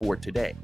for today.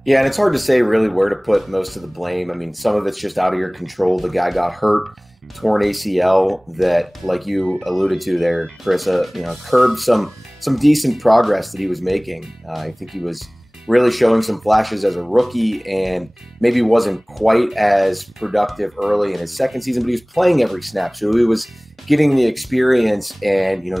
Yeah, and it's hard to say really where to put most of the blame. I mean, some of it's just out of your control. The guy got hurt, torn ACL that, like you alluded to there, Chris, uh, you know, curbed some some decent progress that he was making. Uh, I think he was really showing some flashes as a rookie and maybe wasn't quite as productive early in his second season, but he was playing every snap. So he was getting the experience and, you know,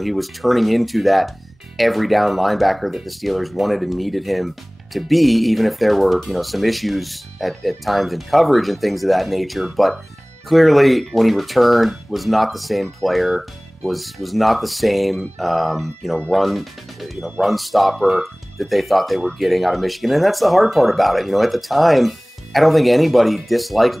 he was turning into that every down linebacker that the Steelers wanted and needed him to be, even if there were, you know, some issues at, at times in coverage and things of that nature. But clearly when he returned was not the same player was was not the same um, you know run you know run stopper that they thought they were getting out of Michigan. And that's the hard part about it. You know, at the time, I don't think anybody disliked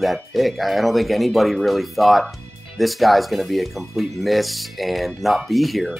that pick. I don't think anybody really thought this guy's going to be a complete miss and not be here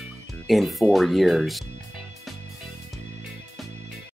in four years.